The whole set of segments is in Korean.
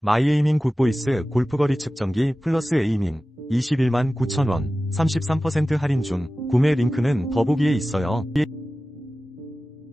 마이에이밍 굿보이스 골프거리 측정기 플러스 에이밍. 21만 9천원. 33% 할인 중. 구매 링크는 더보기에 있어요.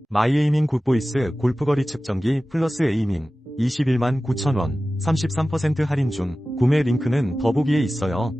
마이에이밍 굿보이스 골프거리 측정기 플러스 에이밍. 21만 9천원. 33% 할인 중. 구매 링크는 더보기에 있어요.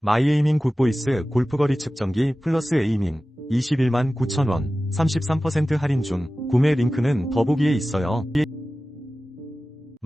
마이에이밍 굿보이스 골프거리 측정기 플러스 에이밍. 21만 9천원. 33% 할인 중. 구매 링크는 더보기에 있어요.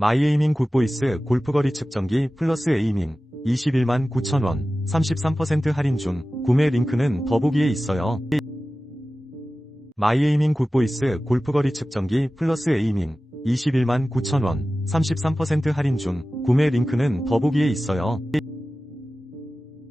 마이에이밍 굿보이스 골프거리 측정기 플러스 에이밍 21만 9천원 33% 할인 중 구매 링크는 더보기에 있어요. 마이에이밍 굿보이스 골프거리 측정기 플러스 에이밍 21만 9천원 33% 할인 중 구매 링크는 더보기에 있어요.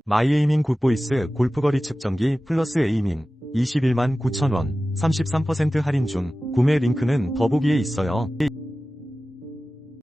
마이에이밍 굿보이스 골프거리 측정기 플러스 에이밍 21만 9천원 33% 할인 중 구매 링크는 더보기에 있어요.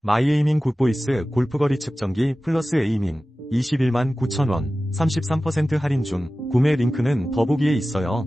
마이에이밍 굿보이스 골프거리 측정기 플러스 에이밍 21만 9천원 33% 할인 중 구매 링크는 더보기에 있어요.